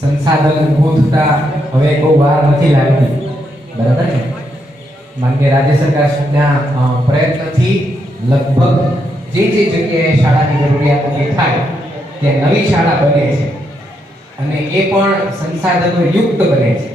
સંસાધન ઊભું થતાં હવે બહુ વાર નથી લાગતી. બરાબર ને કે રાજ્ય સરકારના પ્રયત્નથી લગભગ જે જે જગ્યાએ શાળાની જરૂરિયાત ઊભી થાય ત્યાં નવી શાળા બને છે. અને એ પણ સંસાધનો યુક્ત બને છે.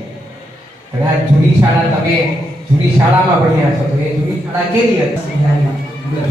કદાચ જૂની શાળા તમે જૂની શાળામાં ભણ્યા છો તો એ જૂની શાળા કેવી હતી?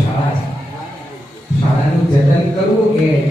શાળા છે. શાળાનું જતન કરવું એ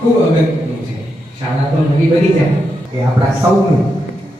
ખૂબ અગત્યનું છે. શાળા તો નવી બની જાય. એ આપણા સૌનું,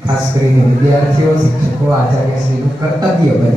ખાસ કરીને વિદ્યાર્થીઓ, શિક્ષકો, આચાર્યશ્રીનું કર્તવ્ય બને.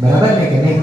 બરાબર ને કે નહીં?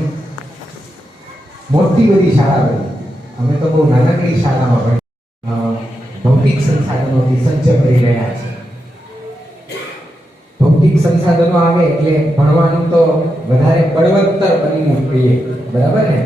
મોટી બધી શાળા બની. અમે તો બહુ નાનકડી શાળામાં ભણ્યા ભૌતિક સંસાધનોથી સજ્જ કરી રહ્યા છે ભૌતિક સંસાધનો આવે એટલે ભણવાનું તો વધારે બળવત્તર બની નીકળીએ બરાબર ને?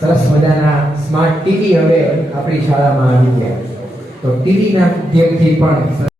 સરસ મજાના સ્માર્ટ ટીવી હવે આપણી શાળામાં આવી ગયા. તો ટીવીના માધ્યમથી પણ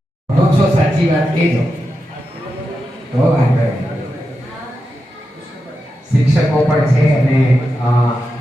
છો, સાચી વાત કહેજો. તો આગળ. શિક્ષકો પણ છે અને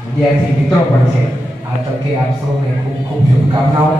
વિદ્યાર્થી મિત્રો પણ છે. આ તકે આપ સૌને ખૂબ ખૂબ શુભકામનાઓ.